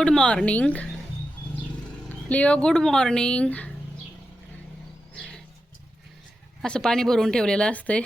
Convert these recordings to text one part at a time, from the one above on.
Good morning Leo good morning असं पाणी भरून ठेवलेलं असते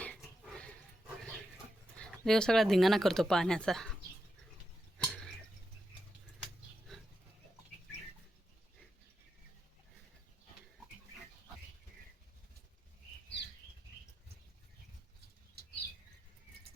लिओ सगळा धिंगाणा करतो पाण्याचा.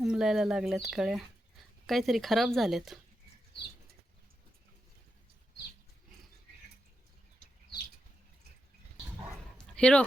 उमलायला लागल्यात कळ्या. काहीतरी खराब झालेत. हिरो।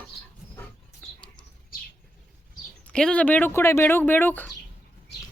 हे तुझं बेडूक कुठे? बेडूक बेडूक.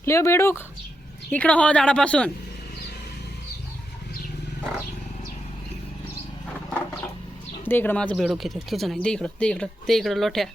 लिओ बेडूक. इकडं हो झाडापासून. दे इकडं माझं बेडूक घेते. तुझं नाही. दे इकडं दे इकडं दे इकडं लोठ्या.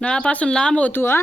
नळापासून लांब हो तू हा.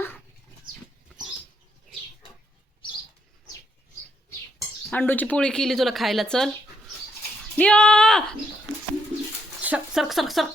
अंडूची पोळी केली तुला खायला चल. लिओ सरक सरक सरक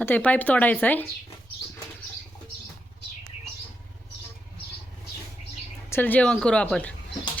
आता हे पाईप तोडायचं आहे चल जेवण करू आपण.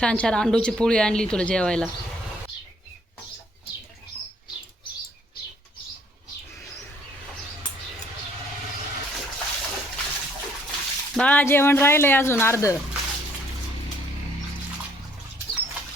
छान छान अंडूची पोळी आणली तुला जेवायला. बाळा जेवण राहिलंय अजून अर्ध.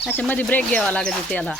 अच्छा मध्ये ब्रेक घ्यावा लागत त्याला.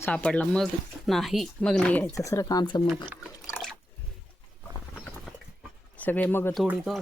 सापडला. मग नाही मग नाही घ्यायचं. सर आमचं मग. सगळे मग तोडतो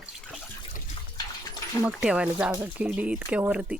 मग ठेवायला जागा केली इतक्या वरती.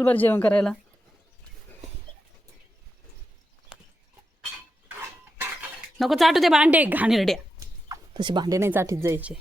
चल बरं जेवण करायला. नको चाटू ते भांडे घाणेरड्या तसे भांडे नाही चाटीत जायचे.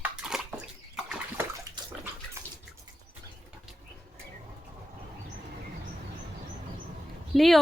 लिओ.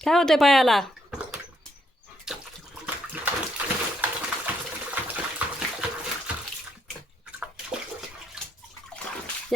काय होते पायाला?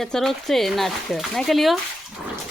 त्याचं रोजचं आहे नाटकं. नाही का लिओ?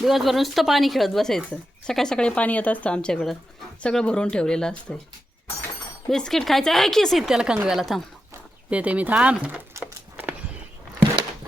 दिवसभर नुसतं पाणी खेळत बसायचं. सकाळी सकाळी पाणी येत असतं आमच्याकडं. सगळं भरून ठेवलेलं असतं बिस्किट खायचं. आहे की सीत त्याला कंगव्याला थांब. देते मी थांब.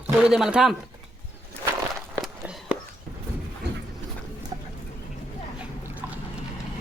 बोलू दे मला थांब.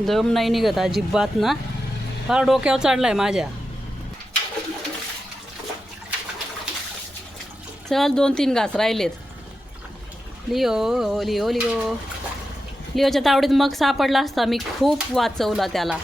दम नाही निघत अजिबात ना. फार डोक्यावर चढलाय माझ्या. चल दोन तीन घास राहिलेत. Leo Leo Leo. लिओच्या तावडीत मग सापडला असता मी खूप वाचवला त्याला.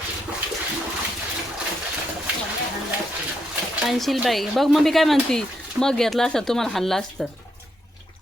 आणशील बाई बघ मम्मी काय म्हणती. मग घेतला असतं तुम्हाला हाणलं असतं.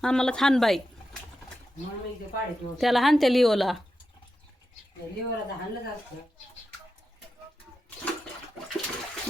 आम्हाला छान बाई. त्याला हान त्या लिओला.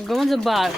गमज बाळ.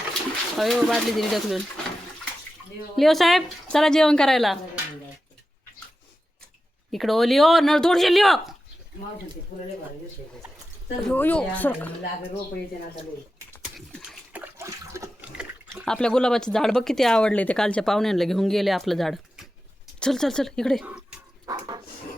अयो बादली दिली ढकलून. लिओ साहेब चला जेवण करायला. इकडं ओ लिओ नळ तोडशील लिओ. यो आपल्या गुलाबाचं झाड बघ किती आवडले ते कालच्या पाहुण्यांना घेऊन गेले आपलं झाड. चल चल चल इकडे.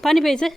पाणी प्यायचं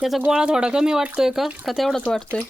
त्याचा गोळा थोडा कमी वाटतोय का? का तेवढाच वाटतोय?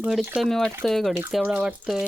घडीत कमी वाटतोय घडीत तेवढा वाटतोय.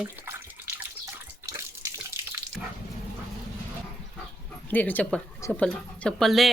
दे चप्पल चप्पल चप्पल दे.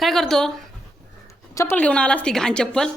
काय करतो? चप्पल घेऊन आलास ती घाण चप्पल.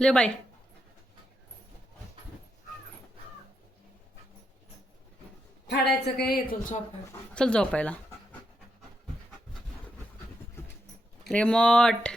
ले बाई. फाडायचं काय येतो सोपा चल झोपायला. रेमॉट.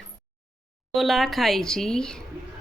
लिओला खायची.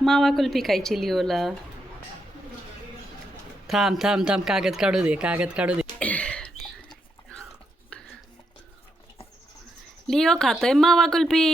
मावा कुल्फी खायची लिओला. थांब थांब थांब. कागद काढू दे कागद काढू दे. लिओ खातोय मावा कुल्फी.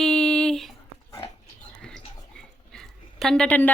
थंड थंड.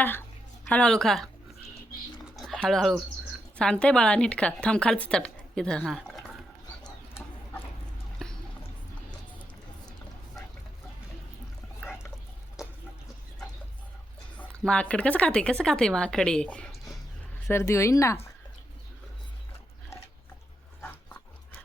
हळूहळू खा. हळूहळू. सांगते बाळा नीट खा. थांब खालच तट इथं हां. माकड कसं खाते कसं खाते माकडे सर्दी होईन ना.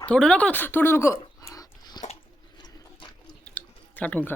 तोडू नको तोडू नको. चाटून खा.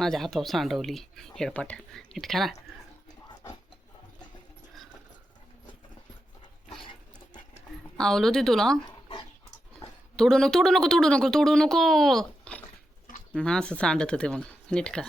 माझ्या हातावर सांडवली हेडपाट. नीट खा ना. आवलो ते तुला तोडू नको तोडू नको तोडू नको तोडू नको हा असं सांडत होते मग नीट का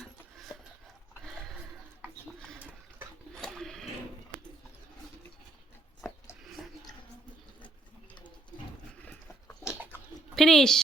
फिनिश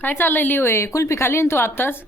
काय चाललंय लिओ आहे कुल्फी खाली ना तू आत्ताच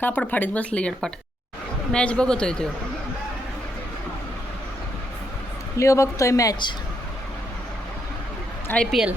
कापड फाडीत बसले येडपाट मॅच बघतोय तो लिओ बघतोय मॅच आय पी एल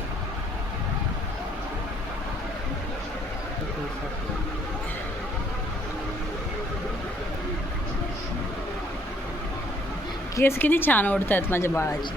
केस किती छान ओढत आहेत माझ्या बाळाचे.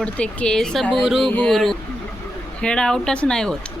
उडते केस बुरू बुरू. हेड आउटच नाही होत.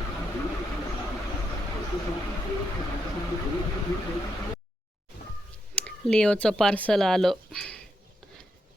लिओचं पार्सल आलं.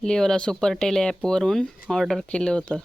लिओला सुपर टेले ॲपवरून ऑर्डर केलं होतं.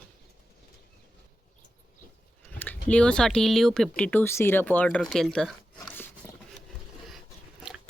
लिओसाठी Leo fifty two syrup order केलं होतं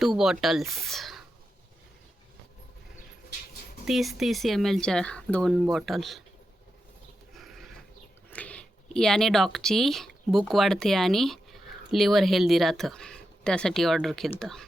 टू बॉटल्स तीस तीस एम एलच्या दोन बॉटल याने डॉगची भूक वाढते आणि लिव्हर हेल्दी राहतं. त्यासाठी ऑर्डर केलं होतं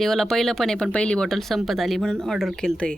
लिओला पहिलं पण आहे पण पहिली बॉटल संपत आली म्हणून ऑर्डर केलं ते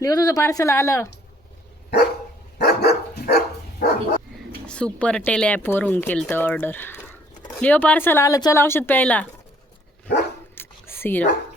हे तुझं पार्सल आलं. सुपर टेल ॲपवरून केलं तर ऑर्डर लिओ पार्सल आलं चल औषध प्यायला. सिरप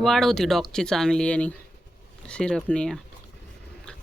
वाढ होती डॉगची चांगली आणि सिरपने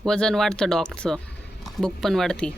वजन वाढतं डॉगचं. बुक पण वाढती.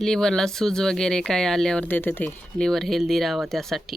लिव्हरला सूज वगैरे काय आल्यावर देते ते. लिव्हर हेल्दी राहावं त्यासाठी.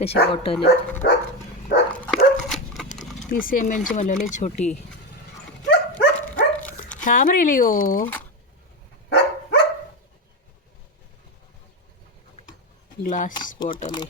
कशी बॉटल ती तीस एम एलची म्हणलेली छोटी. थांब रे लिओ. ग्लास बॉटल आहे.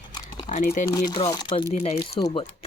आणि त्यांनी ड्रॉप पण दिलाय सोबत.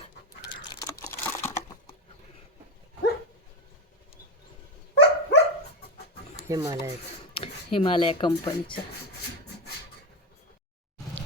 हिमालय. हिमालया कंपनीचा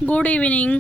गुड इव्हिनिंग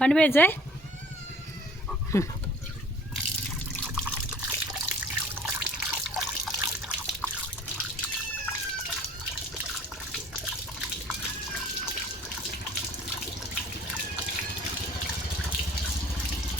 अनवेज आहे?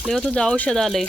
देव तुझं औषध आलंय.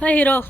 Hi hero.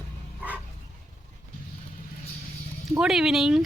Good evening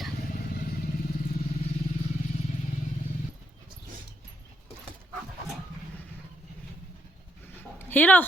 hero.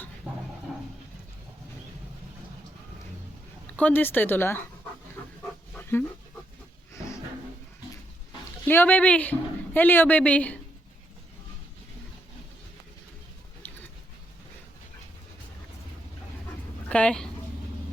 कोण दिसतंय तुला? लिओ बेबी हे लिओ बेबी. काय?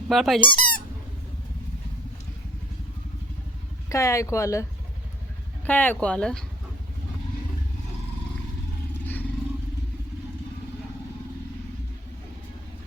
बाळ पाहिजे? काय ऐकू आलं? काय ऐकू आलं?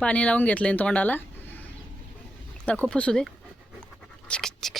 पाणी लावून घेतलं तोंडाला? दाखव पुसू दे चिक, चिक.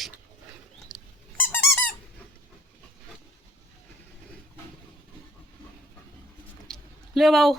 ले भाऊ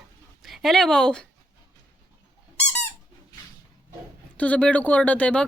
हेले भाऊ तुझं बेडूक कोरडत आहे बघ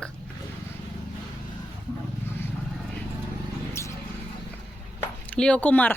लिओ कुमार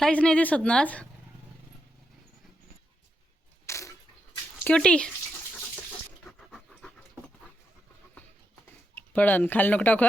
काहीच नाही दिसत ना आज. क्युटी पडन खाली नको टाकू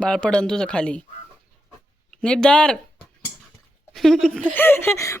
बाळ पडन तुझं खाली. निर्धार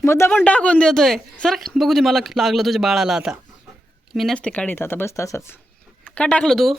मुद्दा पण टाकून देतोय. सर बघू दे मला लागलं तुझ्या बाळाला आता. मी नसते काढीत आता बस तसंच. का टाकलं तू?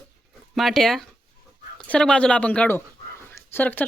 माठ्या. सरक बाजूला आपण काढू. सरक चल.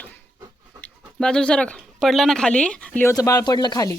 बाजूला सरक पडला ना खाली. लिओचं बाळ पडलं खाली.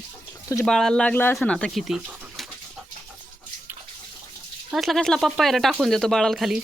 तुझ्या बाळाला लागलं असं ना आता किती? असला कसला पप्पा रे टाकून देतो बाळाला खाली.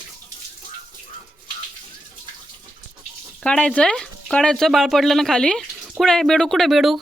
काढायचं आहे काढायचं बाळ पडलं ना खाली. कुठे आहे? बेडूक कुठे बेडूक?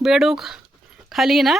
बेडूक खाली ना?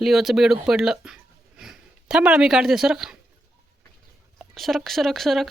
लिओचं बेडूक पडलं. थांब मी काढते सरक. सरक सरक सरक.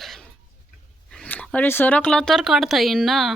अरे सरकला तर काढता येईन ना.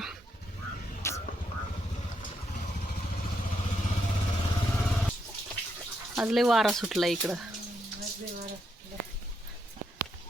आज लय वारा सुटला इकडं.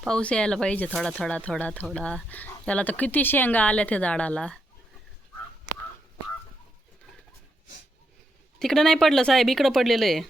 पाऊस यायला पाहिजे थोडा थोडा थोडा थोडा. त्याला तर किती शेंगा आल्या त्या झाडाला. तिकडं नाही पडलं साहेब इकडं पडलेलं आहे.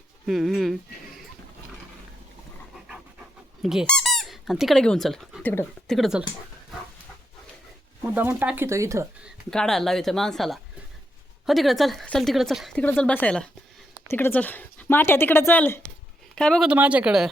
घे. आणि तिकडे घेऊन चल. तिकडं तिकडं चल. मुद्दा म्हणून टाकीतो इथं. काढायला लावायचं माणसाला. हो तिकडं चल चल तिकडं चल तिकडं चल बसायला. तिकडं चल माठ्या तिकडं चल काय बघू तू माझ्याकडं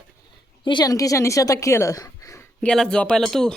ईशान किशान शतक केलं गेलास झोपायला तू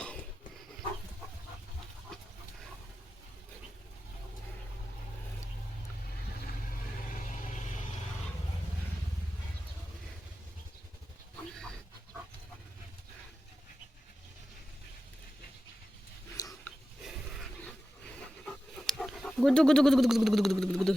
गुदू गुदू गुदू गुदू गुदू गुदू गुदू गुदू गुदू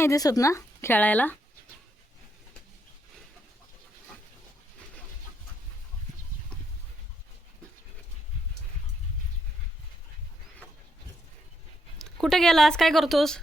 नाही दिसत ना खेळायला? कुठे गेलास? काय करतोस?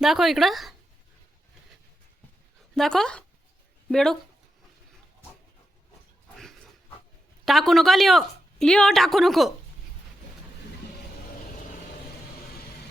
दाखव इकडं. दाखव. बेडूक टाकू नको लिओ. लिओ टाकू नको.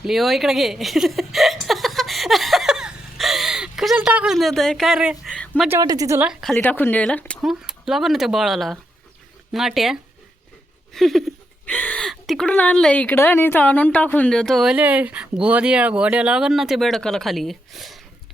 लिओ इकडे घे. कशाला टाकून देत आहे? काय रे? मज्जा वाटते तुला? खाली टाकून द्यायला? हं? लागो ना त्या बाळाला. माट्या तिकडून आणलं इकडं आणि इथं आणून टाकून देतो. अले गोद्या गोड्या लागन ना ते बेडकाला खाली.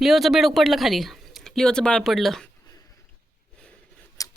लिओचं बेडूक पडलं खाली. लिओचं बाळ पडलं.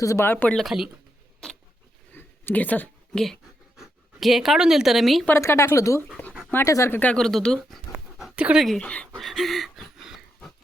तुझं बाळ पडलं खाली. घे चल घे. घे काढून दिलं तर मी. परत का टाकलं तू? माठ्यासारखं काय करतो तू? तिकडं घे.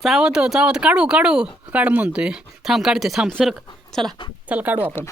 चावत चावत काढू काढू. काढ म्हणतोय. थांब काढते. थांब सरक. चला चला काढू आपण.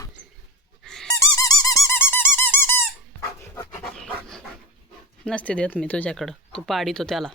नसते देत मी तुझ्याकडं. तू पाडितो त्याला.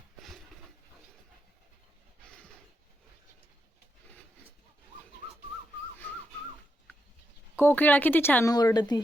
कोकिळा किती छान ओरडती.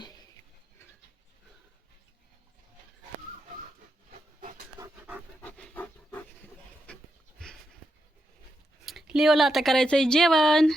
लिओला आता करायचंय जेवण.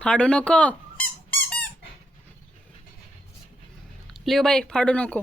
फाडू नको. लिओ बाई फाडू नको.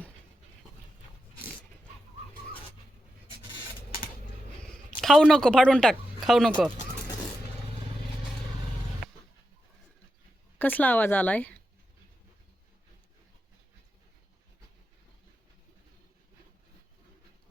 खाऊ नको फाडून टाक खाऊ नको. कसला आवाज आलाय?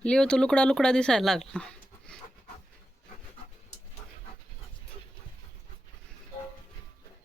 लिओ तो लुकडा लुकडा दिसायला लागला.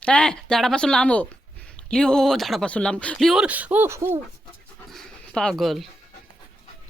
ए झाडापासून लांब हो. लिओ झाडापासून लांब. लिओ ओ हो. पागल.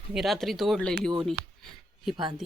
मी रात्री तोडलंय लिओनी ही फांदी.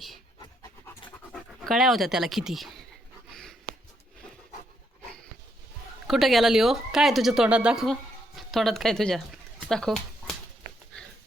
कळ्या होत्या त्याला किती. कुठं गेला लिओ? काय तुझ्या तोंडात? दाखव. तोंडात काय तुझ्या? दाखव.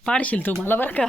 पाडशील तू मला बरं का?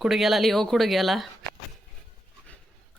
कुठं गेला लिओ? कुठं गेला?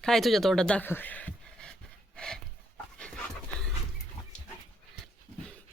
काय तुझ्या तोंडात? दाखव.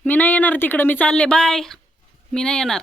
मी नाही येणार तिकडं. मी चालले. बाय. मी नाही येणार.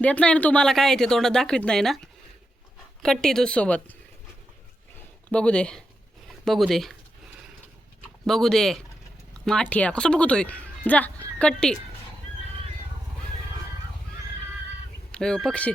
देत नाही ना तुम्हाला काय ते तोंडात? दाखवित नाही ना? कट्टी तुझ्यासोबत. बघू दे. बघू दे. बघू दे. माठिया कसं बघतोय? जा कट्टी. अयो पक्षी.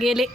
गेले.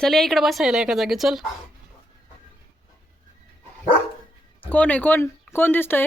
चल या इकडे बसायला एका जागी चल. कोण आहे? कोण? कोण दिसतंय?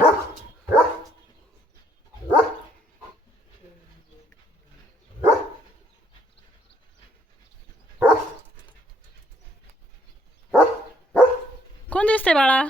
कोण दिसतंय बाळा?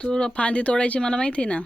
तू फांदी तोडायची मला माहिती आहे ना.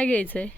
काय घ्यायचं आहे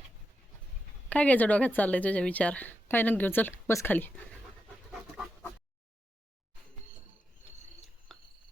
काय घ्यायचं डोक्यात चाललंय तुझ्या विचार? काय नको घेऊ चल बस खाली.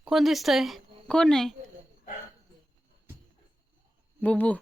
कोण दिसतंय? कोण आहे? बुबू.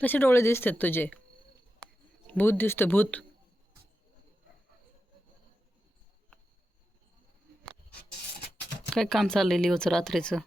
कसे डोळे दिसतात तुझे? भूत दिसतं भूत. काय काम चाललेली होतं रात्रीचं?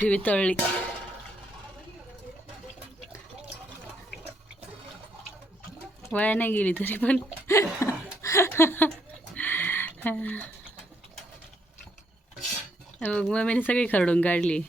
कुल्फी वितळली वाया नाही गेली तरी पण. बघ मम्मीने सगळी खरडून काढली.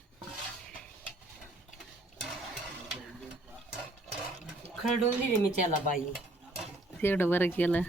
खरडून दिली मी त्याला बाई. तेवढं बरं केलं.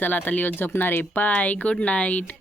चला आता लिओ झोपणार आहे. Bye good night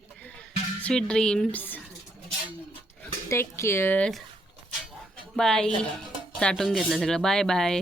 sweet dreams take care bye. चाटून घेतलं सगळं. Bye bye.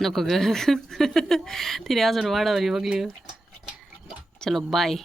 नको ग. तिने अजून वाढवली बघली. चलो बाय.